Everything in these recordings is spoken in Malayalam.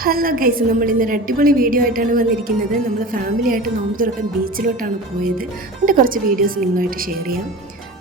ഹലോ ഗൈസ് നമ്മൾ ഇന്നൊരു അടിപൊളി വീഡിയോ ആയിട്ടാണ് വന്നിരിക്കുന്നത്. നമ്മൾ ഫാമിലി ആയിട്ട് നോമ്പ് തുറക്കാൻ ബീച്ചിലോട്ടാണ് പോയത്. അതിന്റെ കുറച്ച് വീഡിയോസ് നിങ്ങളുമായിട്ട് ഷെയർ ചെയ്യാം.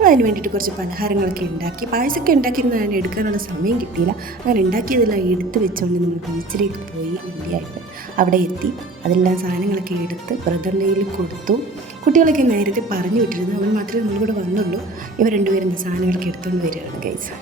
അതിന് വേണ്ടിയിട്ട് കുറച്ച് പലഹാരങ്ങളൊക്കെ ഉണ്ടാക്കി പായസമൊക്കെ ഉണ്ടാക്കിയിരുന്നു. അതിന് എടുക്കാനുള്ള സമയം കിട്ടിയില്ല. അങ്ങനെ ഉണ്ടാക്കിയതെല്ലാം എടുത്ത് വെച്ചുകൊണ്ട് നമ്മൾ ബീച്ചിലേക്ക് പോയി വണ്ടിയായിട്ട് അവിടെ എത്തി. അതെല്ലാം സാധനങ്ങളൊക്കെ എടുത്ത് ബ്രദറിന്റെ കയ്യിൽ കൊടുത്തു. കുട്ടികളൊക്കെ നേരത്തെ പറഞ്ഞു വിട്ടിരുന്നു. അവൻ മാത്രമേ നമ്മളിവിടെ വന്നുള്ളൂ. ഇവർ രണ്ടുപേരും സാധനങ്ങളൊക്കെ എടുത്തുകൊണ്ട് വരികയാണ് ഗൈസ്.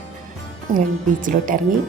അങ്ങനെ ബീച്ചിലോട്ട് ഇറങ്ങി.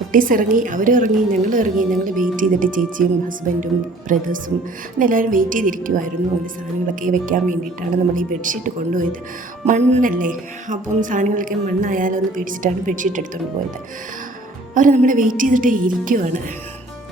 കുട്ടീസ് ഇറങ്ങി അവരിറങ്ങി ഞങ്ങൾ ഇറങ്ങി ഞങ്ങൾ വെയിറ്റ് ചെയ്തിട്ട് ചേച്ചിയും ഹസ്ബൻഡും ബ്രദേഴ്സും അങ്ങനെ എല്ലാവരും വെയിറ്റ് ചെയ്തിരിക്കുമായിരുന്നു അങ്ങനെ സാധനങ്ങളൊക്കെ വെക്കാൻ വേണ്ടിയിട്ടാണ് നമ്മൾ ഈ ബെഡ്ഷീറ്റ് കൊണ്ടുപോയത്. മണ്ണല്ലേ? അപ്പം സാധനങ്ങളൊക്കെ മണ്ണായാലോ എന്ന് പേടിച്ചിട്ടാണ് ബെഡ്ഷീറ്റ് എടുത്തുകൊണ്ട് പോയത്. അവർ നമ്മളെ വെയിറ്റ് ചെയ്തിട്ട് ഇരിക്കുവാണ്.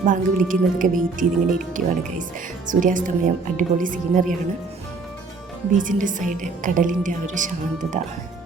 ബാങ്ക് വിളിക്കുന്നതൊക്കെ വെയിറ്റ് ചെയ്ത് ഇങ്ങനെ ഇരിക്കുവാണ് ഗൈസ് സൂര്യാസ്തമയം അടിപൊളി സീനറിയാണ് ബീച്ചിന്റെ സൈഡ് കടലിന്റെ ആ ഒരു ശാന്തത.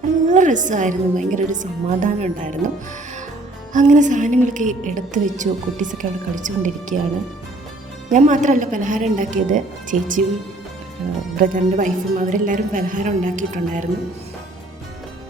നല്ല രസമായിരുന്നു. ഭയങ്കര ഒരു സമാധാനം ഉണ്ടായിരുന്നു. അങ്ങനെ സാധനങ്ങളൊക്കെ എടുത്തു വെച്ചു കുട്ടീസൊക്കെ അവിടെ കളിച്ചുകൊണ്ടിരിക്കുകയാണ്. ഞാൻ മാത്രമല്ല പലഹാരം ഉണ്ടാക്കിയത്. ചേച്ചിയും ബ്രദറിന്റെ വൈഫും അവരെല്ലാവരും പലഹാരം ഉണ്ടാക്കിയിട്ടുണ്ടായിരുന്നു.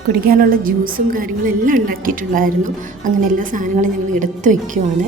കുടിക്കാനുള്ള ജ്യൂസും കാര്യങ്ങളും എല്ലാം ഉണ്ടാക്കിയിട്ടുണ്ടായിരുന്നു. അങ്ങനെ എല്ലാ സാധനങ്ങളും ഞങ്ങൾ എടുത്തു വയ്ക്കുവാണ്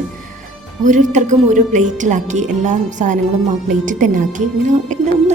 ഓരോരുത്തർക്കും ഓരോ പ്ലേറ്റിലാക്കി എല്ലാ സാധനങ്ങളും ആ പ്ലേറ്റിൽ തന്നെ ആക്കി. ഇങ്ങനെ നമ്മൾ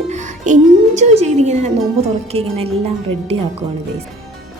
എൻജോയ് ചെയ്തിങ്ങനെ നോമ്പ് തുറക്കി ഇങ്ങനെ എല്ലാം റെഡി ആക്കുവാണ് ഗൈസ്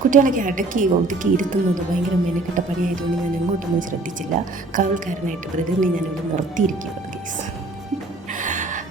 കുട്ടികളൊക്കെ അടക്കി ഒതുക്കി ഇരുത്തുന്നത് ഭയങ്കര മെനക്കെട്ട പണിയായതുകൊണ്ട് ഞാൻ എങ്ങോട്ടൊന്നും ശ്രദ്ധിച്ചില്ല. കാവൽക്കാരനായിട്ട് ബ്രദറിനെ ഞാനിവിടെ നിർത്തിയിരിക്കുകയാണ് പ്ലീസ്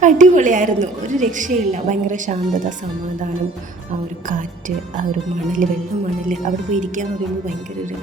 അടിപൊളിയായിരുന്നു. ഒരു രക്ഷയില്ല. ഭയങ്കര ശാന്തത സമാധാനം ആ ഒരു കാറ്റ് ആ ഒരു മണൽ വെള്ള മണൽ അവിടെ പോയി ഇരിക്കുക എന്ന് പറയുമ്പോൾ ഭയങ്കര ഒരു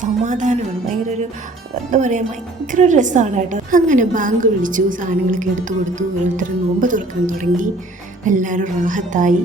സമാധാനമാണ്. ഭയങ്കര ഒരു എന്താ പറയുക ഭയങ്കര ഒരു രസമാണ് കേട്ടോ. അങ്ങനെ ബാങ്ക് വിളിച്ചു സാധനങ്ങളൊക്കെ എടുത്തു കൊടുത്തു. ഓരോരുത്തരും നോമ്പ് തുറക്കാൻ തുടങ്ങി. എല്ലാവരും റാഹത്തായി.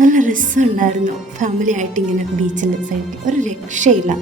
നല്ല രസമുണ്ടായിരുന്നു. ഫാമിലി ആയിട്ട് ഇങ്ങനെ ബീച്ചിന്റെ സൈഡിൽ ഒരു രക്ഷയില്ല.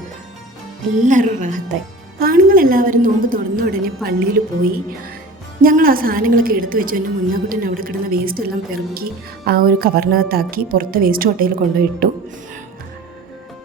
എല്ലാവരും റാഹത്തായി. ആണുങ്ങളെല്ലാവരും നോമ്പ് തുറന്ന ഉടനെ പള്ളിയിൽ പോയി. ഞങ്ങൾ ആ സാധനങ്ങളൊക്കെ എടുത്തു വെച്ചു. എന്റെ മുന്നാക്കുട്ടൻ അവിടെ കിടന്ന വേസ്റ്റ് എല്ലാം പെറുക്കി ആ ഒരു കവറിനകത്താക്കി പുറത്ത് വേസ്റ്റ് ഹോട്ടലിൽ കൊണ്ടുപോയിട്ടു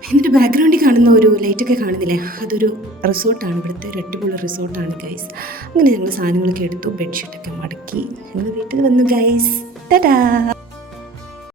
എന്നിട്ട് ബാക്ക്ഗ്രൗണ്ടിൽ കാണുന്ന ഒരു ലൈറ്റൊക്കെ കാണുന്നില്ലേ? അതൊരു റിസോർട്ടാണ് ഇവിടുത്തെ ഒരു റിസോർട്ടാണ് ഗൈസ് അങ്ങനെ ഞങ്ങൾ സാധനങ്ങളൊക്കെ എടുത്തു ബെഡ്ഷീറ്റൊക്കെ മടക്കി. ഞങ്ങൾ വീട്ടിൽ വന്നു ഗൈസ് തടാ